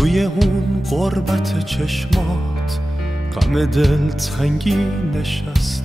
توی اون قربت چشمات غم دل تنگی نشسته.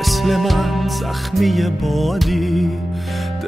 مثل من زخمی بادی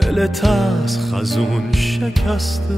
دلت از خزون شکسته.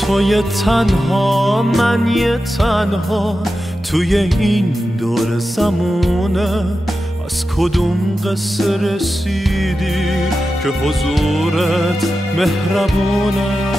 تو یه تنها من یه تنها توی این دور زمونه از کدوم قصه رسیدی که حضورت مهربونه؟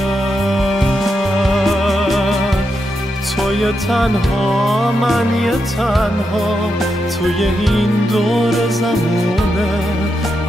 تو یه تنها من یه تنها توی این دور زمونه.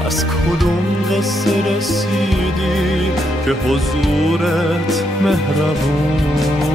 از کدوم قصه رسیدی که حضورت مهربونه؟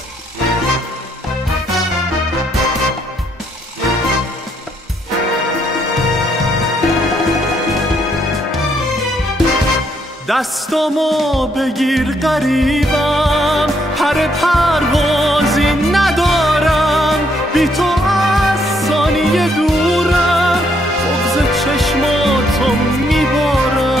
دستامو بگیر قریبم پر پروازی ندارم. بی تو از ثانیه دورم. بغز چشماتو میبارم.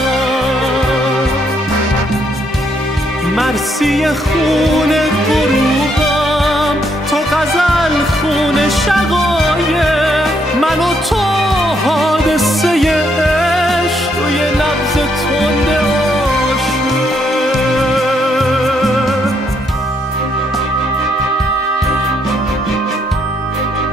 مرسی خونه غروبم. تو غزل خونه شقایه من و تو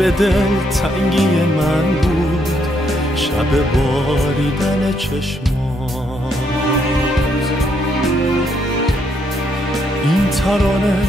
شب دل تنگی من بود. شب باریدن چشمات. این ترانه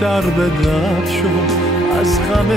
در به در شد از غم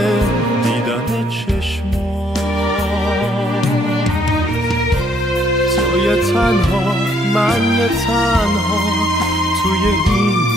دیدن چشمات. تو یه تنها من یه تنها توی این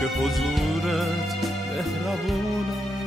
که حضورت مهربونه